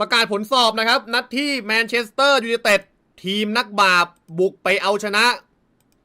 ประกาศผลสอบนะครับ นัดที่แมนเชสเตอร์ยูไนเต็ดทีมนักบาปบุกไปเอาชนะ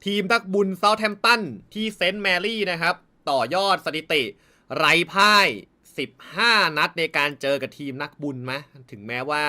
ทีมนักบุญเซาท์แฮมป์ตันที่เซนต์แมรี่นะครับ ต่อยอดสถิติ ไร้พ่าย 15 นัดในการเจอกับทีมนักบุญไหมถึงแม้ว่า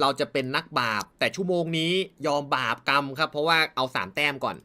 เราจะเป็นนักบาป แต่ชั่วโมงนี้ยอมบาปกรรมครับ เพราะว่าเอา 3 แต้มก่อน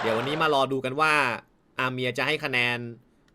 เดี๋ยววันนี้มารอดูกันว่า อาเมียจะให้คะแนน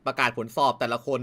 ประกาศผลสอบแต่ละคน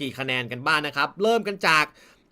กี่คะแนนกันบ้างนะครับ เริ่มกันจาก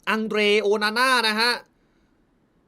อังเดรโอนาน่านะฮะ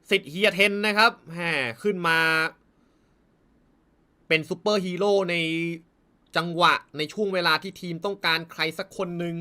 สิทธิ์เฮียเทนนะครับแหมขึ้นมา เป็นซูเปอร์ฮีโร่ในจังหวะในช่วงเวลาที่ทีมต้องการใครสักคนหนึ่ง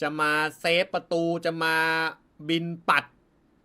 จะมาเซฟประตูจะมาบินปัด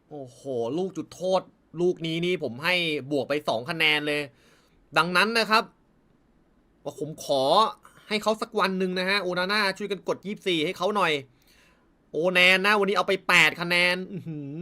โอ้โห ลูกจุดโทษ ลูกนี้นี่ผมให้บวกไป 2 คะแนนเลย ดังนั้นนะครับว่าผมขอให้เขาสักวันหนึ่งนะฮะโอนาน่าช่วยกันกด 24 ให้เขาหน่อย โอแนนนะ วันนี้เอาไป 8 คะแนน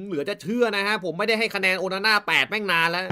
เหลือจะเชื่อนะฮะ ผมไม่ได้ให้คะแนนโอนาน่า8แม่งนานแล้ว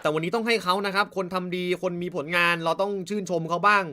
แต่วันนี้ต้องให้เขานะครับ คนทำดีคนมีผลงานเราต้องชื่นชมเขาบ้าง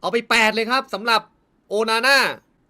เอาไป 8 เลยครับสำหรับโอนาน่า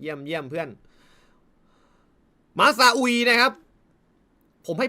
เยี่ยมเยี่ยมเพื่อน มาซาอุยนะครับ ผมให้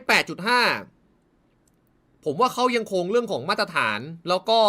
8.5 ผมว่าเขายังคงเรื่องของมาตรฐาน แล้วก็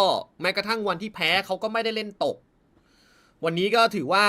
แม้กระทั่งวันที่แพ้เขาก็ไม่ได้เล่นตก วันนี้ก็ถือว่า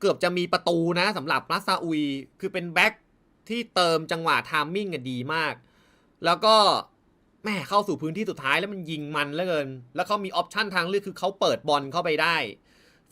เกือบจะมีประตูนะสำหรับมาซาอุย คือเป็นแบ็คที่เติมจังหวะทามมิ่งกันดีมาก แล้วก็แม่เข้าสู่พื้นที่สุดท้ายแล้วมันยิงมันเหลือเกิน แล้วเขามีออปชันทางเลือกคือเขาเปิดบอลเข้าไปได้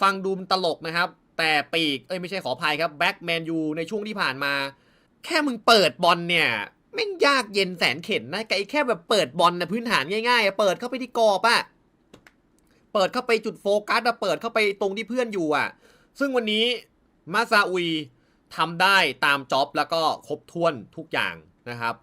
ฟังดูมันตลกนะครับ แต่ปีกเอ้ยไม่ใช่ขออภัยครับแบ็กแมนยูในช่วงที่ผ่านมา แค่มึงเปิดบอลเนี่ยแม่งยากเย็นแสนเข็นนะไอ้แค่แบบเปิดบอลนะพื้นฐานง่ายๆ เปิดเข้าไปที่กรอบอะ เปิดเข้าไปจุดโฟกัสอะเปิดเข้าไปตรงที่เพื่อนอยู่อะซึ่งวันนี้มาซาอุยทำได้ตามจ็อบแล้วก็ครบถ้วนทุกอย่างนะครับ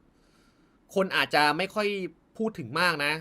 คนอาจจะไม่ค่อยพูดถึงมากนะ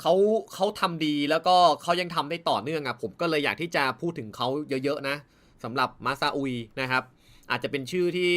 เขาเขาทำดีแล้วก็เขายังทำได้ต่อเนื่องอะผมก็เลยอยากที่จะพูดถึงเขาเยอะๆนะสำหรับมาซาอุยนะครับ อาจจะเป็นชื่อที่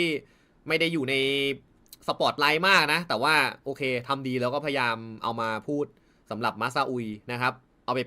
ไม่ได้อยู่ในสปอตไลท์มากนะ แต่ว่าโอเคทำดีแล้วก็พยายามเอามาพูดสำหรับมาซาอุยนะครับ เอาไป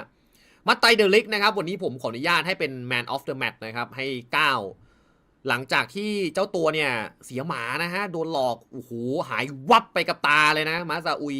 8.5 มัตไตเดลิกนะครับ วันนี้ผมขออนุญาตให้เป็น Man of the Match นะครับ ให้ 9 หลังจากที่เจ้าตัวเนี่ย เสียหมานะฮะ โดนหลอกโอ้โหหายวับไปกับตาเลยนะ มาซาอุย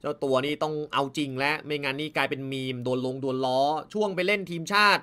เจ้าตัวนี้ต้องเอาจริงแล้วไม่งั้นนี่กลายเป็นมีม โดนลง โดนล้อ ช่วงไปเล่นทีมชาติ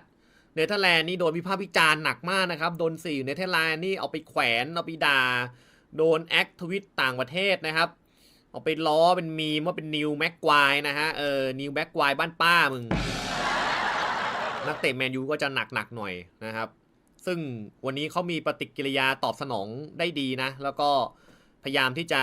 เนเธอร์แลนด์นี่โดนวิพากษ์วิจารณ์หนักมากนะครับ โดนสื่อเนเธอร์แลนด์นี่เอาไปแขวนเอาไปด่า โดนแอคทวิตต่างประเทศนะครับ เอาไปล้อเป็นมีมว่าเป็นนิวแม็กควายนะฮะ เออ นิวแม็กควายบ้านป้ามึง นักเตะแมนยูก็จะหนักหนักหน่อยนะครับ ซึ่งวันนี้เขามีปฏิกิริยาตอบสนองได้ดีนะ แล้วก็พยายามที่จะ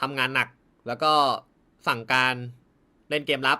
ทำงานหนัก แล้วก็สั่งการเล่นเกมรับ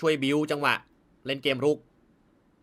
ช่วยบิวจังหวะ เล่นเกมรุก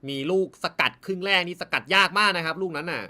มีลูกสกัดครึ่งแรกนี่สกัดยากมากนะครับ ลูกนั้นน่ะ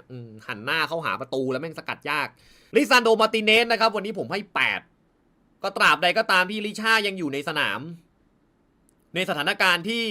หันหน้าเข้าหาประตูแล้วแม่งสกัดยากลิซานโดมาร์ติเนสนะครับ วันนี้ผมให้ 8 ก็ตราบใดก็ตามที่ลิชายังอยู่ในสนาม ในสถานการณ์ที่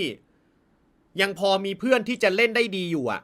ยังพอมีเพื่อนที่จะเล่นได้ดีอยู่อะ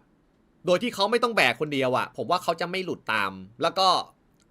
โดยที่เขาไม่ต้องแบกคนเดียวอะผมว่าเขาจะไม่หลุดตาม แล้วก็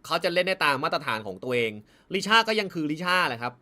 เขาจะเล่นได้ตามมาตรฐานของตัวเองลิชาก็ยังคือลิชาแหละครับ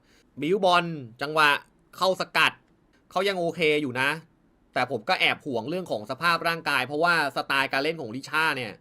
บิวบอลจังหวะเข้าสกัดเขายังโอเคอยู่นะ แต่ผมก็แอบห่วงเรื่องของสภาพร่างกาย เพราะว่าสไตล์การเล่นของลิชาเนี่ย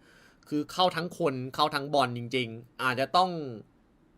คือเข้าทั้งคนเข้าทั้งบอลจริง ๆ อาจจะต้อง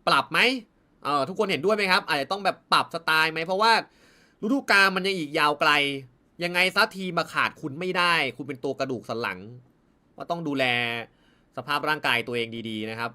ปรับไหม เออทุกคนเห็นด้วยไหมครับ อาจจะต้องแบบปรับสไตล์ไหมเพราะว่าฤดูกาลมันยังอีกยาวไกล ยังไงซะทีมมาขาดคุณไม่ได้ คุณเป็นตัวกระดูกสันหลัง ว่าต้องดูแลสภาพร่างกายตัวเองดีๆนะครับ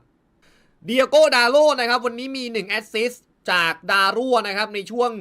เดียโกดาโลนะครับ วันนี้มี1แอสซิสจากดารั่วนะครับ ในช่วง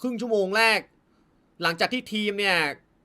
ครึ่งชั่วโมงแรก หลังจากที่ทีมเนี่ย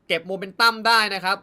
เก็บโมเมนตัมได้นะครับ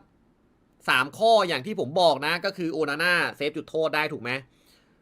3ข้ออย่างที่ผมบอกนะ ก็คือโอนาน่าเซฟจุดโทษได้ถูกไหม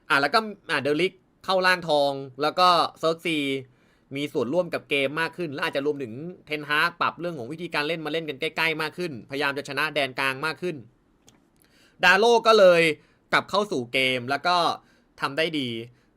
อะแล้วก็อะเดลิก เข้าล่างทอง แล้วก็เซิร์กซีมีส่วนร่วมกับเกมมากขึ้น และอาจจะรวมถึงเทนฮากปรับเรื่องของวิธีการเล่นมาเล่นกันใกล้ ๆ มากขึ้น พยายามจะชนะแดนกลางมากขึ้น ดาโลก็เลยกลับเข้าสู่เกมแล้วก็ทำได้ดี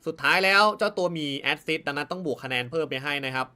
สุดท้ายแล้วเจ้าตัวมีแอดซิสดังนั้นต้องบวกคะแนนเพิ่มไปให้นะครับ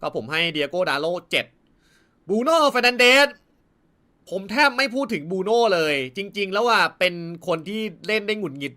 ก็ผมให้เดียโกดาโล7บูโน่เฟรนันเดสผมแทบไม่พูดถึงบูโน่เลย จริง ๆ แล้วว่าเป็นคนที่เล่นได้หงุดหงิด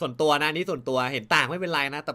ส่วนตัวนะนี่ส่วนตัวเห็นต่างไม่เป็นไรนะ แต่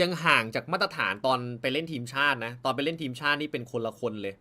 ยังห่างจากมาตรฐานตอนไปเล่นทีมชาตินะ ตอนไปเล่นทีมชาตินี่เป็นคนละคนเลย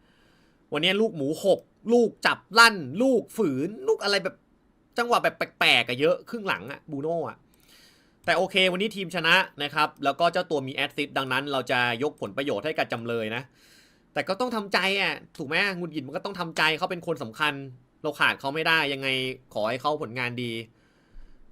วันนี้ลูกหมูหกลูกจับลั่น ลูกฝืน ลูกอะไรแบบจังหวะแบบแปลกๆอะเยอะครึ่งหลังอะบูโน่อะแต่โอเค วันนี้ทีมชนะนะครับ แล้วก็เจ้าตัวมีแอดซิสดังนั้น เราจะยกผลประโยชน์ให้กับจำเลยนะ แต่ก็ต้องทำใจอะถูกไหมงุนหงิดมันก็ต้องทำใจเขาเป็นคนสำคัญ เราขาดเขาไม่ได้ยังไงขอให้เขาผลงานดี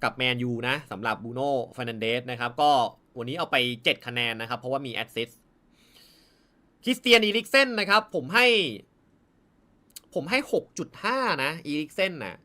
กับแมนยูนะสำหรับบูโน่ฟ r นันเดสนะครับ ก็วันนี้เอาไป 7 คะแนนนะครับ เพราะว่ามีแอดซิสคริสเตียนอีริกเซนนะครับ ผมให้ ผมให้ 6.5 นะอีริกเซนนะ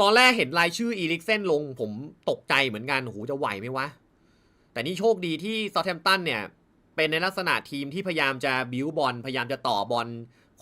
ตอนแรกเห็นรายชื่ออีริกเซนลง ผมตกใจเหมือนกันโอ้โหจะไหวไหมวะ แต่นี่โชคดีที่ซอแ a มตันเนี่ย เป็นในลักษณะทีมที่พยายามจะบิวบอล พยายามจะต่อบอล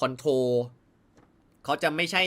คอนโทรเขาจะไม่ใช่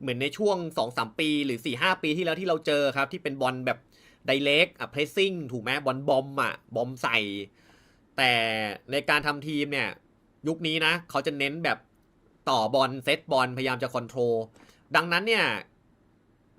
เหมือนในช่วง 2-3 ปีหรือ 4-5 ปีที่แล้วที่เราเจอครับ ที่เป็นบอลแบบไดเ c กอะเพรสซิ่งถูกไหมบอลบอมอะบอมใส่ แต่ในการทำทีมเนี่ย ยุคนี้นะ เขาจะเน้นแบบต่อบอลเซตบอลพยายามจะคอนโทรลดังนั้นเนี่ย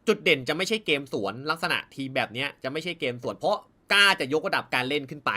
จุดเด่นจะไม่ใช่เกมสวนลักษณะทีมแบบนี้จะไม่ใช่เกมสวน เพราะกล้าจะยกระดับการเล่นขึ้นไป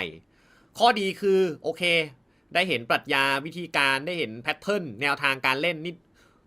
ข้อดีคือโอเค ได้เห็นปรัชญาวิธีการได้เห็นแพทเทิร์นแนวทางการเล่นนี่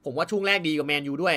ผมว่าช่วงแรกดีกว่าแมนยูด้วย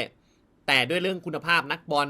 แต่ด้วยเรื่องคุณภาพนักบอล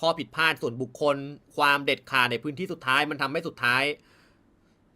ข้อผิดพลาดส่วนบุคคล ความเด็ดขาดในพื้นที่สุดท้าย มันทำให้สุดท้าย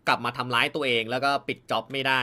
กลับมาทำร้ายตัวเอง แล้วก็ปิดจ็อบไม่ได้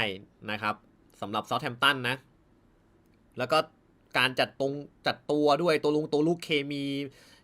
นะครับสำหรับซา t แ a มตันนะ แล้วก็การจัดตรงจัดตัวด้วยตัวลุงตัวลูกเคมี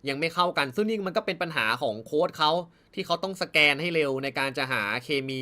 ยังไม่เข้ากัน ซึ่งนี่มันก็เป็นปัญหาของโค้ชเขาที่เขาต้องสแกนให้เร็วในการจะหาเคมี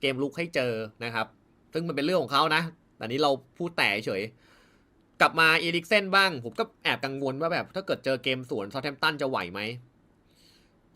เกมลุกให้เจอนะครับ ซึ่งมันเป็นเรื่องของเขานะแต่นี้เราพูดแต่เฉย กลับมาเอีริกเซนบ้าง ผมก็แอบกังวลว่าแบบ ถ้าเกิดเจอเกมสวนซอแ a มตันจะไหวไหม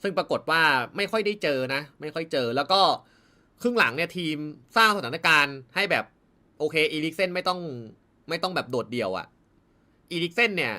ซึ่งปรากฏว่าไม่ค่อยได้เจอนะ ไม่ค่อยเจอแล้วก็ครึ่งหลังเนี่ยทีมสร้างสถานการณ์ให้แบบโอเคอีริกเซนไม่ต้องไม่ต้องแบบโดดเดี่ยวอะอีริกเซนเนี่ย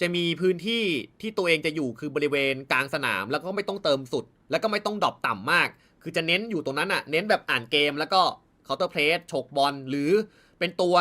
จะมีพื้นที่ที่ตัวเองจะอยู่คือบริเวณกลางสนาม แล้วก็ไม่ต้องเติมสุด แล้วก็ไม่ต้องดรอปต่ำมาก คือจะเน้นอยู่ตรงนั้นอะเน้นแบบอ่านเกมแล้วก็เคาน์เตอร์เพลสฉกบอลหรือเป็นตัว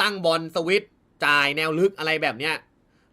ตั้งบอลสวิตจ่ายแนวลึกอะไรแบบเนี้ย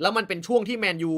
แล้วมันเป็นช่วงที่แมนยู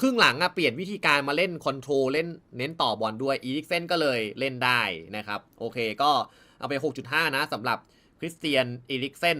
ครึ่งหลังอะเปลี่ยนวิธีการมาเล่นคอนโทรลเล่นเน้นต่อบอลด้วยอีริกเซนก็เลยเล่นได้นะครับ โอเคก็เอาไป 6.5 นะสำหรับคริสเตียนอีริกเซน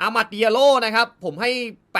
อามาดเดียโลนะครับ ผมให้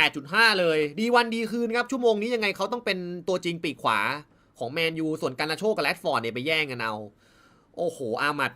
8.5 เลย ดีวันดีคืนครับ ชั่วโมงนี้ยังไงเขาต้องเป็นตัวจริงปีกขวาของแมนยูส่วนการนาโชกับแรดฟอร์ดเนี่ยไปแย่งกันเอา โอ้โห อามัด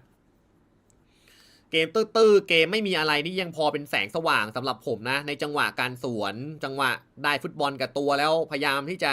เกมตื้อๆเกมไม่มีอะไรนี่ยังพอเป็นแสงสว่างสำหรับผมนะ ในจังหวะการสวน จังหวะได้ฟุตบอลกับตัวแล้วพยายามที่จะ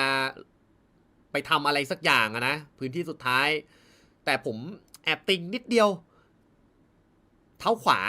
ไปทำอะไรสักอย่างนะ พื้นที่สุดท้าย แต่ผมแอบติงนิดเดียว เท้าขวา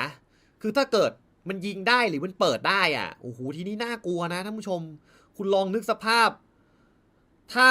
คือถ้าเกิดมันยิงได้หรือมันเปิดได้อะโอ้โหทีนี้น่ากลัวนะท่านผู้ชม คุณลองนึกสภาพ ถ้า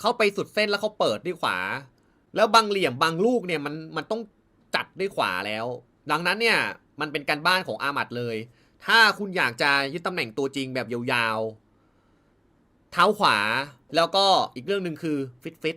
เขาไปสุดเส้นแล้วเขาเปิดด้วยขวา แล้วบางเหลี่ยมบางลูกเนี่ยมันมันต้องจัดด้วยขวาแล้ว ดังนั้นเนี่ยมันเป็นการบ้านของอามัดเลย ถ้าคุณอยากจะยึดตำแหน่งตัวจริงแบบยาวๆ เท้าขวาแล้วก็อีกเรื่องหนึ่งคือฟิตฟิต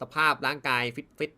สภาพร่างกายฟิตฟิต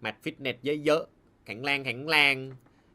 แมตฟิตเนสเยอะๆ แข็งแรงแข็งแรง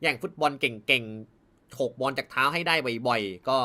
อย่างฟุตบอลเก่งๆโฉกบอลจากเท้าให้ได้บ่อยๆ ก็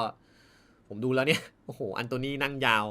ผมดูแล้วเนี่ย โอ้โห อันโตนี่นั่งยาว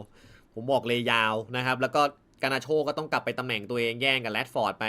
ผมบอกเลยยาวนะครับ แล้วก็กานาโชก็ต้องกลับไปตำแหน่งตัวเองแย่งกับแรดฟอร์ดไป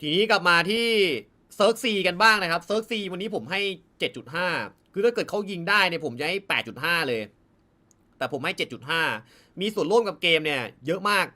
ทีนี้กลับมาที่เซิร์กซีกันบ้างนะครับเซิร์กซีวันนี้ผมให้ 7.5 คือถ้าเกิดเขายิงได้เนี่ยผมจะให้ 8.5 เลย แต่ผมให้ 7.5 มีส่วนร่วมกับเกมเนี่ยเยอะมาก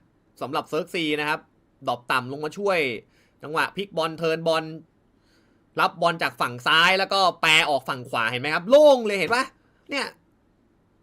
สำหรับเซิร์กซีนะครับดรอปต่ำลงมาช่วย จังหวะพลิกบอลเทิร์นบอลรับบอลจากฝั่งซ้ายแล้วก็แปรออกฝั่งขวาเห็นไหมครับ โล่งเลยเห็นปะเนี่ย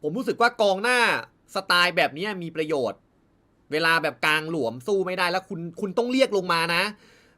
ผมรู้สึกว่ากองหน้าสไตล์แบบนี้มีประโยชน์ เวลาแบบกลางหลวมสู้ไม่ได้แล้วคุณคุณต้องเรียกลงมานะ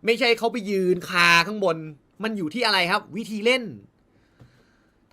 ไม่ใช่เขาไปยืนคาข้างบน มันอยู่ที่อะไรครับ วิธีเล่น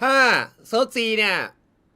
ถ้าเซิร์กซีเนี่ย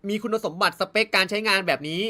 มีคุณสมบัติสเปคการใช้งานแบบนี้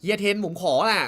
เฮียเทนผมขอแหละ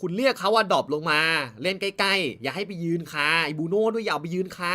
คุณเรียกเขาว่าดรอปลงมา เล่นใกล้ๆ อย่าให้ไปยืนคาไอบูโน่ด้วยอย่าไปยืนคา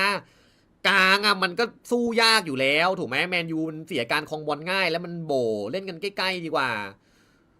กลางอะมันก็สู้ยากอยู่แล้ว ถูกไหมแมนยูมันเสียการคองบอลง่าย แล้วมันโบเล่นกันใกล้ ๆ ดีกว่า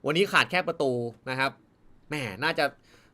วันนี้ขาดแค่ประตูนะครับแหมน่าจะ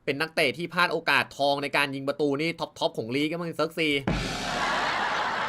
เป็นนักเตะที่พลาดโอกาสทองในการยิงประตูนี่ท็อปทอปของลีกก็มั้งเซิร์กซี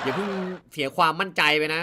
อย่าเพิ่งเสียความมั่นใจไปนะ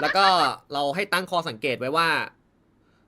แล้วก็เราให้ตั้งคอสังเกตไว้ว่า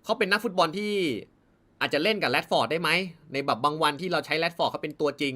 เขาเป็นนักฟุตบอลที่อาจจะเล่นกับแรดฟอร์ดได้ไหม ในแบบบางวันที่เราใช้แรดฟอร์ดเขาเป็นตัวจริง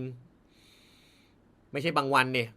ไม่ใช่บางวันเนี่ย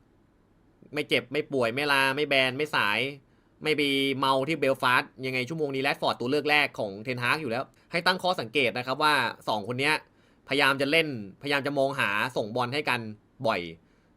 ไม่เจ็บไม่ป่วยไม่ลา ไม่แบน ไม่สาย ไม่ไปเมาที่เบลฟาสต์ยังไงชั่วโมงนี้แรดฟอร์ดตัวเลือกแรกของเทนฮากอยู่แล้ว ให้ตั้งข้อสังเกตนะครับว่า 2 คนเนี้ย พยายามจะเล่น พยายามจะมองหาส่งบอลให้กันบ่อย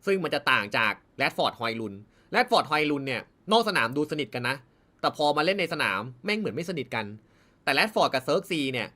ซึ่งมันจะต่างจากแรดฟอร์ดฮอยลุนแรดฟอร์ดฮอยลุนเนี่ยนอกสนามดูสนิทกันนะ แต่พอมาเล่นในสนามแม่งเหมือนไม่สนิทกัน แต่แรดฟอร์ดกับเซิร์กซีเนี่ย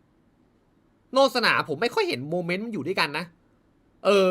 นอกสนามผมไม่ค่อยเห็นโมเมนต์มันอยู่ด้วยกันนะ เออ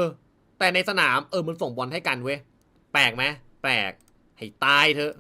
แต่ในสนามเออมันส่งบอลให้กันเว้ย แปลกไหมแปลก ให้ตายเถอะ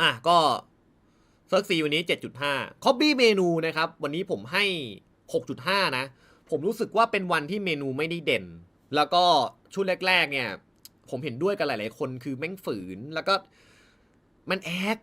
อะก็เซิร์กซีวันนี้ 7.5คอบบี้เมนูนะครับ วันนี้ผมให้ 6.5 นะ ผมรู้สึกว่าเป็นวันที่เมนูไม่ได้เด่น แล้วก็ชุดแรก ๆ เนี่ย ผมเห็นด้วยกันหลาย ๆ คนคือแม่งฝืนแล้วก็มันแอค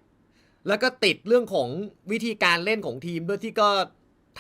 แล้วก็ติดเรื่องของวิธีการเล่นของทีมด้วยที่ก็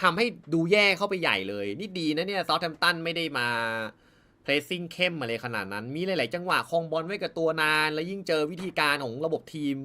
ทำให้ดูแย่เข้าไปใหญ่เลย นี่ดีนะเนี่ยซอ t แ a มตันไม่ได้มาเพรสซิ่งเข้มอะไรขนาดนั้น มีหลาย ๆ จังหวะคองบอลไว้กับตัวนาน แล้วยิ่งเจอวิธีการของระบบทีม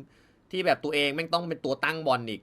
ที่แบบตัวเองแม่งต้องเป็นตัวตั้งบอลอีก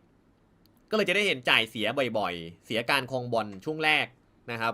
ก็เลยจะได้เห็นจ่ายเสียบ่อยๆ เสียการคองบอลช่วงแรกนะครับ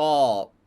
ก็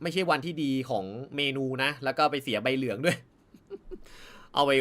ไม่ใช่วันที่ดีของเมนูนะ แล้วก็ไปเสียใบเหลืองด้วย เอาไป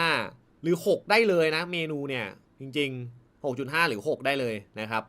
6.5 หรือ 6 ได้เลยนะ เมนูเนี่ย จริง ๆ 6.5 หรือ 6 ได้เลยนะครับ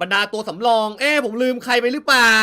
บรรดาตัวสำรอง เอ๊ผมลืมใครไปหรือเปล่า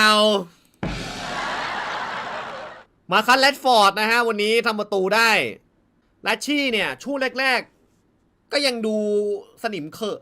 มาคันแรดฟอร์ดนะฮะ วันนี้ทำประตูได้แรชชี่เนี่ย ช่วงแรก ๆ ก็ยังดูสนิมเขอะ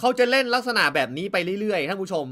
เขาจะเล่นลักษณะแบบนี้ไปเรื่อยๆท่านผู้ชม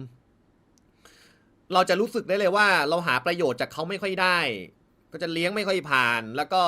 เราจะรู้สึกได้เลยว่า เราหาประโยชน์จากเขาไม่ค่อยได้ ก็จะเลี้ยงไม่ค่อยผ่าน แล้วก็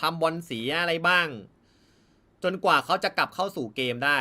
ทำบอลเสียอะไรบ้าง จนกว่าเขาจะกลับเข้าสู่เกมได้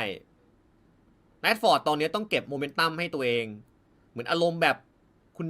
แรดฟอร์ดตอนนี้ต้องเก็บโมเมนตัมให้ตัวเอง เหมือนอารมณ์แบบคุณ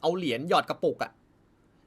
เอาเหรียญหยอดกระปุกอะ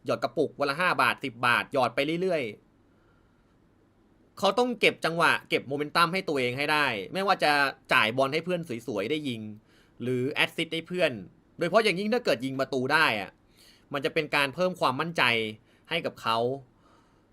หยอดกระปุกวันละห้าบาทสิบบาทหยอดไปเรื่อยๆ เขาต้องเก็บจังหวะ เก็บโมเมนตัมให้ตัวเองให้ได้ ไม่ว่าจะจ่ายบอลให้เพื่อนสวยๆได้ยิง หรือแอดซิสให้เพื่อน โดยเฉพาะอย่างยิ่งถ้าเกิดยิงประตูได้อะมันจะเป็นการเพิ่มความมั่นใจให้กับเขา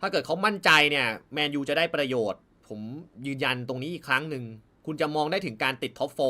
ถ้าเกิดเขามั่นใจเนี่ยแมนยูจะได้ประโยชน์ ผมยืนยันตรงนี้อีกครั้งหนึ่ง คุณจะมองได้ถึงการติดท็อปโฟ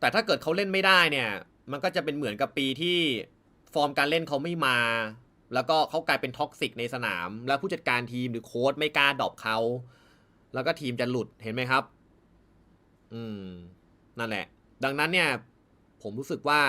แต่ถ้าเกิดเขาเล่นไม่ได้เนี่ย มันก็จะเป็นเหมือนกับปีที่ฟอร์มการเล่นเขาไม่มา แล้วก็เขากลายเป็นท็อกซิกในสนาม แล้วผู้จัดการทีมหรือโค้ชไม่กล้าดรอปเขา แล้วก็ทีมจะหลุดเห็นไหมครับ อืม นั่นแหละ ดังนั้นเนี่ย ผมรู้สึกว่า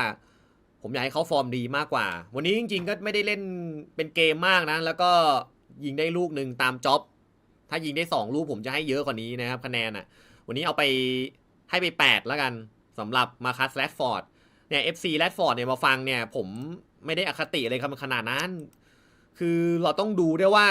ผมอยากให้เขาฟอร์มดีมากกว่า วันนี้จริง ๆ ก็ไม่ได้เล่นเป็นเกมมากนะ แล้วก็ยิงได้ลูกหนึ่งตามจ็อบ ถ้ายิงได้สองลูกผมจะให้เยอะกว่านี้นะครับคะแนนอะ วันนี้เอาไปให้ไปแปดแล้วกันสำหรับมาคัสแรดฟอร์ดเนี่ย FC แรดฟอร์ดเนี่ยมาฟังเนี่ย ผม ไม่ได้อคติอะไรคำขนาดนั้น คือเราต้องดูด้วยว่า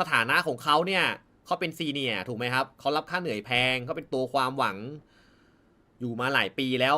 สถานะของเขาเนี่ยเขาเป็นซีเนียถูกไหมครับเขารับค่าเหนื่อยแพงเขาเป็นตัวความหวัง อยู่มาหลายปีแล้ว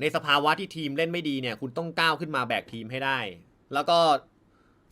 ในสภาวะที่ทีมเล่นไม่ดีเนี่ย คุณต้องก้าวขึ้นมาแบกทีมให้ได้ แล้วก็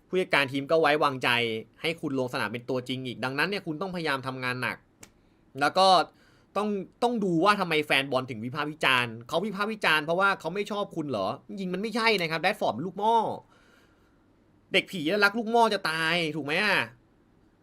ผู้จัดการทีมก็ไว้วางใจ ให้คุณลงสนามเป็นตัวจริงอีก ดังนั้นเนี่ยคุณต้องพยายามทำงานหนัก แล้วก็ ต้องต้องดูว่าทำไมแฟนบอลถึงวิพากษ์วิจารณ์เขาวิพากษ์วิจารณ์เพราะว่าเขาไม่ชอบคุณเหรอจริงมันไม่ใช่นะครับแดดฟอร์ดลูกหม้อเด็กผีรักลูกหม้อจะตายถูกไหมอะ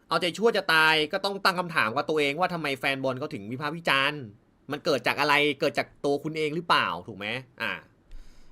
เอาใจชั่วจะตายก็ต้องตั้งคำถามกับตัวเองว่าทำไมแฟนบอลเขาถึงวิพากษ์วิจารณ์ มันเกิดจากอะไรเกิดจากตัวคุณเองหรือเปล่าถูกไหมอ่า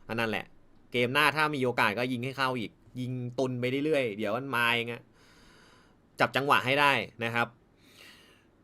อันนั้นแหละ เกมหน้าถ้ามีโอกาสก็ยิงให้เข้าอีก ยิงตุนไปเรื่อยๆเดี๋ยวมันมาเองอะจับจังหวะให้ได้นะครับ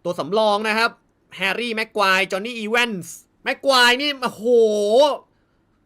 ตัวสำรองนะครับ แฮร์รี่แม็กควายจอห์นนี่อีแวนส์แม็กควายนี่โอ้โห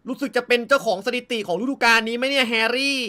รู้สึกจะเป็นเจ้าของสถิติของฤดูกาลนี้ไหมเนี่ยแฮร์รี่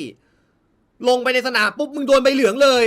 ลงไปในสนามปุ๊บมึงโดนใบเหลืองเลย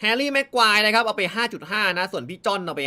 แฮร์รี่แม็กควายนะครับเอาไป 5.5 นะ ส่วนพี่จอนเอาไป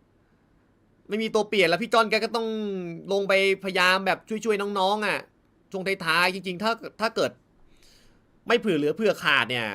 5 ไม่มีตัวเปลี่ยนแล้วพี่จอนแกก็ต้องลงไปพยายามแบบช่วยๆน้องๆอะช่วงท้ายๆจริง ๆ ถ้าถ้าเกิด ไม่เผื่อเหลือเผื่อขาดเนี่ย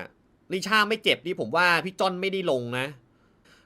ลิชาไม่เจ็บนี่ผมว่าพี่จอนไม่ได้ลงนะ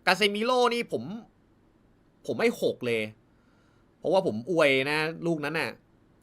กาเซมิโลนี่ผม ผมไม่หกเลย เพราะว่าผมอวยนะ ลูกนั้นน่ะ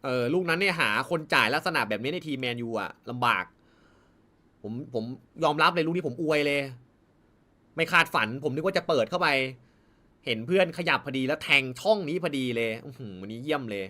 เออลูกนั้นเนี่ยหาคนจ่ายลักษณะแบบนี้ในทีแมนยูอะลำบาก ผมผมยอมรับเลยลูกนี้ผมอวยเลย ไม่คาดฝัน ผมนึกว่าจะเปิดเข้าไป เห็นเพื่อนขยับพอดีแล้วแทงช่องนี้พอดีเลยอื้อหือวันนี้เยี่ยมเลย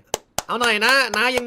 เอาหน่อยนะนะยัง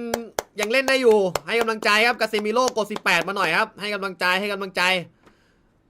ยังเล่นได้อยู่ ให้กำลังใจครับกาเซมิโลกด 18 มาหน่อยครับ ให้กำลังใจให้กำลังใจ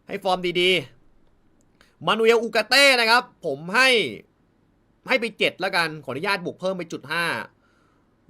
ให้ฟอร์มดีๆ มานูเอลอูกาเต้นะครับ ผมให้ให้ไปเจ็ดแล้วกัน ขออนุญาตบวกเพิ่มไปจุดห้า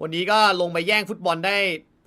วันนี้ก็ลงไปแย่งฟุตบอลได้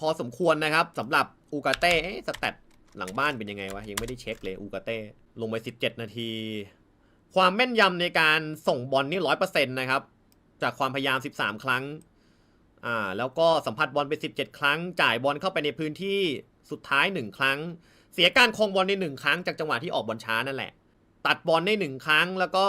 พอสมควรนะครับสำหรับอูกาเต้เอ๊ะสแตทหลังบ้านเป็นยังไงวะ ยังไม่ได้เช็คเลยอูกาเต้ลงไป 17 นาที ความแม่นยำในการส่งบอลนี่ร้อยเปอร์เซ็นต์นะครับ จากความพยายาม 13 ครั้ง อ่าแล้วก็สัมผัสบอลไป 17 ครั้ง จ่ายบอลเข้าไปในพื้นที่สุดท้าย 1 ครั้ง เสียการครองบอลใน 1 ครั้งจากจังหวะที่ออกบอลช้านั่นแหละ ตัดบอลได้ 1 ครั้งแล้วก็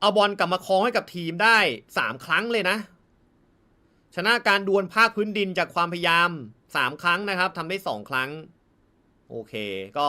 เอาบอลกลับมาครองให้กับทีมได้ 3 ครั้งเลยนะ ชนะการดวลภาคพื้นดินจากความพยายาม 3 ครั้งนะครับทำได้ 2 ครั้ง โอเค ก็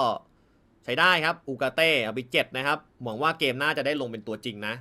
ใช้ได้ครับอูกาเต้เอาไปเจ็ดนะครับหวังว่าเกมหน้าจะได้ลงเป็นตัวจริงนะ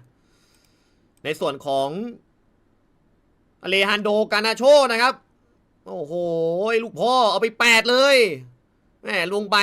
ในส่วนของ อเลฮันโดกานาโชนะครับ โอ้โห ลูกพ่อเอาไปแปดเลยแหมลงไป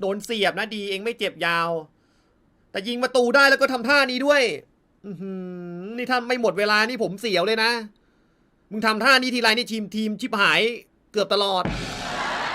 โดนเสียบนะดีเองไม่เจ็บยาว แต่ยิงประตูได้แล้วก็ทำท่านี้ด้วยอืนี่ถ้าไม่หมดเวลานี่ผมเสียวเลยนะ มึงทำท่านี้ทีไรนี่ทีมทีมชิบหายเกือบตลอด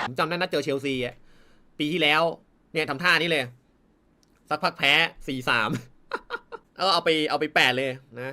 ผมจำได้นะเจอเชลซีอะปีที่แล้ว เนี่ยทำท่านี้เลย สักพักแพ้สี่สามแล้วเอาไปเอาไปแปดเลยนะ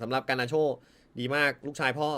สำหรับการนาโช ดีมากลูกชายพ่อ